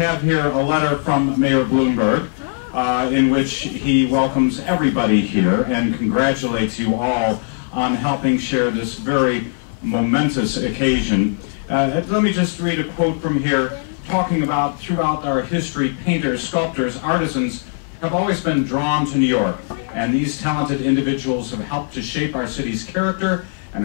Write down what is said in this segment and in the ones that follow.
have here a letter from Mayor Bloomberg uh, in which he welcomes everybody here and congratulates you all on helping share this very momentous occasion. Uh, let me just read a quote from here talking about throughout our history, painters, sculptors, artisans have always been drawn to New York, and these talented individuals have helped to shape our city's character and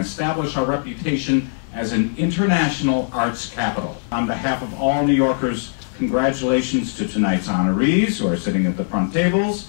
establish our reputation as an international arts capital. On behalf of all New Yorkers, congratulations to tonight's honorees who are sitting at the front tables,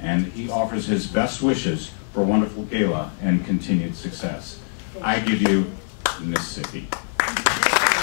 and he offers his best wishes for a wonderful gala and continued success. I give you Miss Tsipi.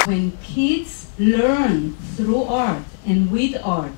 When kids learn through art and with art,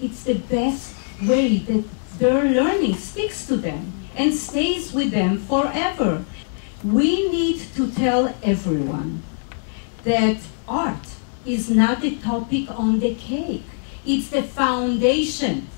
it's the best way that their learning sticks to them and stays with them forever. We need to tell everyone that art is not the topic on the cake. It's the foundation,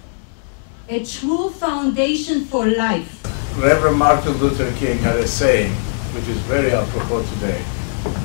a true foundation for life. Reverend Martin Luther King had a saying, which is very apropos today.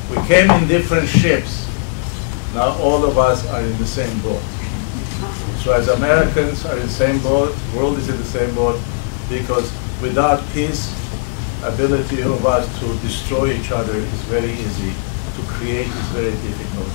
We came in different ships. Now all of us are in the same boat. So as Americans are in the same boat, world is in the same boat, because without peace, ability of us to destroy each other is very easy. To create is very difficult.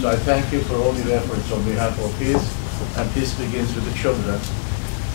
So I thank you for all your efforts on behalf of peace, and peace begins with the children.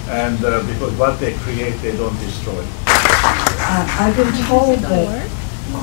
And uh, because what they create, they don't destroy. Uh, I've been told that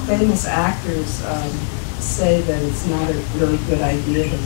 famous actors um, say that it's not a really good idea to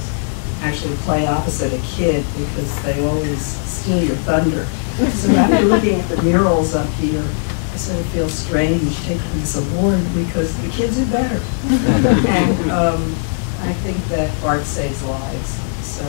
actually play opposite a kid because they always steal your thunder. So after looking at the murals up here, I sort of feel strange taking this award because the kids are better. and um, I think that art saves lives, so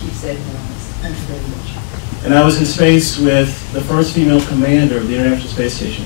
keep saving lives. Thank you very much. And I was in space with the first female commander of the International Space Station.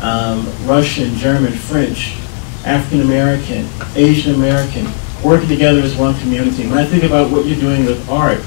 Um, Russian, German, French, African American, Asian American, working together as one community. When I think about what you're doing with art,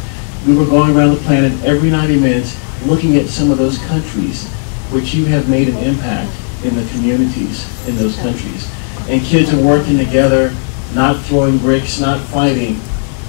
we were going around the planet every 90 minutes looking at some of those countries which you have made an impact in the communities in those countries. And kids are working together, not throwing bricks, not fighting,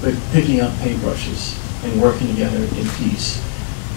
but picking up paintbrushes and working together in peace.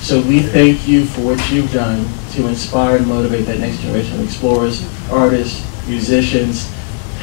So we thank you for what you've done to inspire and motivate that next generation of explorers, artists, musicians,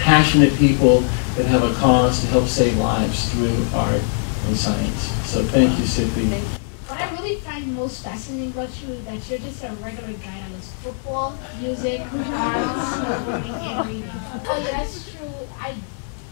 passionate people that have a cause to help save lives through art and science. So thank you, Tsipi. What I really find most fascinating about you is that you're just a regular guy that loves football, music, arts, snowboarding, and reading. Oh yeah, that's true. I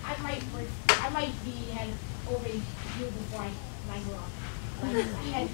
I might work, I might be head over you before I, I grow up. Like, head,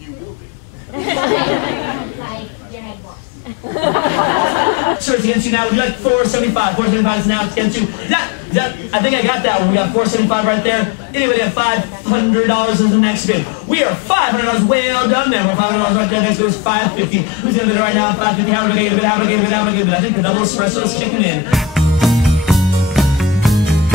You will be. like your head boss. Sure, it's against you now. Would you like 475? 475 is now against you. Is that, is that, I think I got that one. We got 475 right there. Anybody have $500 in the next bid? We are $500 well done man. We're $500 right there. Next bid is 550 Who's going to bid it right now? 550 How are we going to get a bid? How are we going to get a bid? How are we going to get a bid? I think the double espresso is kicking in.